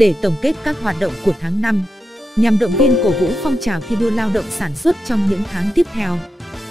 để tổng kết các hoạt động của tháng 5, nhằm động viên cổ vũ phong trào thi đua lao động sản xuất trong những tháng tiếp theo.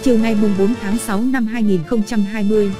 Chiều ngày 4 tháng 6 năm 2020,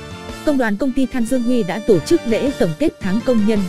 Công đoàn Công ty Than Dương Huy đã tổ chức lễ tổng kết tháng công nhân,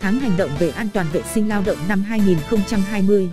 tháng hành động về an toàn vệ sinh lao động năm 2020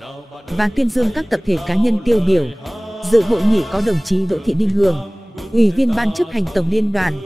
và tuyên dương các tập thể cá nhân tiêu biểu. Dự hội nghị có đồng chí Đỗ Thị Ninh Hường, Ủy viên Ban chấp hành Tổng Liên đoàn,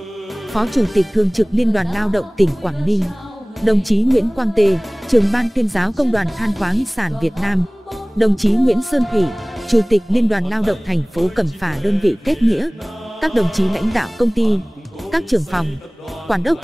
Phó Chủ tịch Thường trực Liên đoàn Lao động tỉnh Quảng Ninh, đồng chí Nguyễn Quang Tề, trưởng ban tuyên giáo Công đoàn Than khoáng sản Việt Nam, đồng chí Nguyễn Sơn Thủy, Chủ tịch Liên đoàn Lao động thành phố Cẩm Phả đơn vị kết nghĩa, các đồng chí lãnh đạo công ty, các trưởng phòng, quản đốc,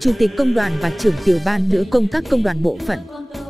chủ tịch công đoàn và trưởng tiểu ban nữ công các công đoàn bộ phận,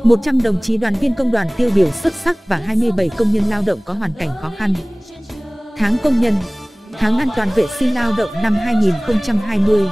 100 đồng chí đoàn viên công đoàn tiêu biểu xuất sắc và 27 công nhân lao động có hoàn cảnh khó khăn. Tháng công nhân, tháng an toàn vệ sinh lao động năm 2020,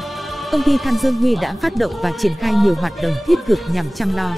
công ty Than Dương Huy đã phát động và triển khai nhiều hoạt động thiết thực nhằm chăm lo,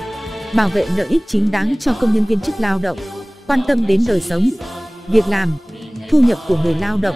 bảo vệ lợi ích chính đáng cho công nhân viên chức lao động, quan tâm đến đời sống, việc làm, thu nhập của người lao động.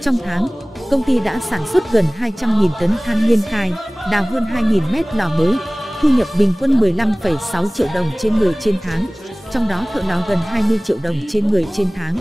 Trong tháng, công ty đã sản xuất gần 200.000 tấn than nguyên khai, đào hơn 2.000 mét lò mới, thu nhập bình quân 15,6 triệu đồng trên người trên tháng, trong đó thợ lò gần 20 triệu đồng trên người trên tháng.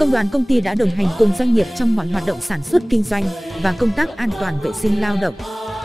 Công đoàn công ty đã đồng hành cùng doanh nghiệp trong mọi hoạt động sản xuất kinh doanh và công tác an toàn vệ sinh lao động,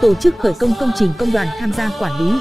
tổ chức khởi công công trình công đoàn tham gia quản lý,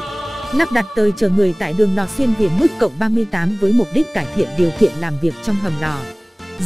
lắp đặt tời chờ người tại đường lò xuyên Việt mức cộng 38 với mục đích cải thiện điều kiện làm việc trong hầm lò,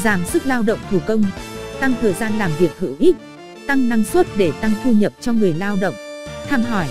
giảm sức lao động thủ công, tăng thời gian làm việc hữu ích, tăng năng suất để tăng thu nhập cho người lao động. Thăm hỏi,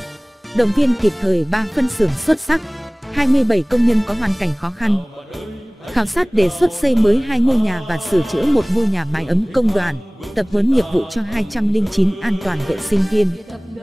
động viên kịp thời 3 phân xưởng xuất sắc, 27 công nhân có hoàn cảnh khó khăn. Khảo sát đề xuất xây mới hai ngôi nhà và sửa chữa một ngôi nhà mái ấm công đoàn, tập huấn nghiệp vụ cho 209 an toàn vệ sinh viên,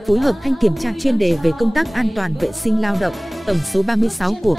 phối hợp thanh kiểm tra chuyên đề về công tác an toàn vệ sinh lao động, tổng số 36 cuộc.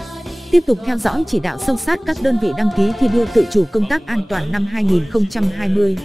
Tiếp tục theo dõi chỉ đạo sâu sát các đơn vị đăng ký thi đua tự chủ công tác an toàn năm 2020.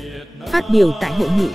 Phát biểu tại hội nghị,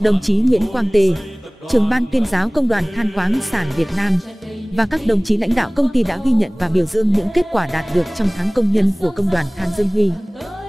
đồng chí Nguyễn Quang Tê, trưởng ban tuyên giáo công đoàn than khoáng sản Việt Nam và các đồng chí lãnh đạo công ty đã ghi nhận và biểu dương những kết quả đạt được trong tháng công nhân của công đoàn Than Dương Huy.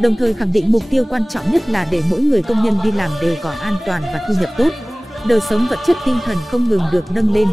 Đồng thời khẳng định mục tiêu quan trọng nhất là để mỗi người công nhân đi làm đều có an toàn và thu nhập tốt. Đời sống vật chất tinh thần không ngừng được nâng lên.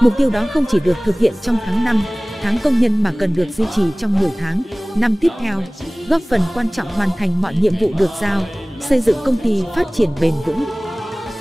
Mục tiêu đó không chỉ được thực hiện trong tháng 5, tháng công nhân mà cần được duy trì trong nhiều tháng, năm tiếp theo, góp phần quan trọng hoàn thành mọi nhiệm vụ được giao, xây dựng công ty phát triển bền vững.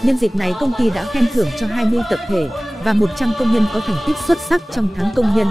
Nhân dịp này công ty đã khen thưởng cho 20 tập thể và 100 công nhân có thành tích xuất sắc trong tháng công nhân,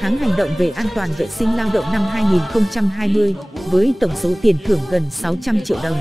tháng hành động về an toàn vệ sinh lao động năm 2020 với tổng số tiền thưởng gần 600 triệu đồng.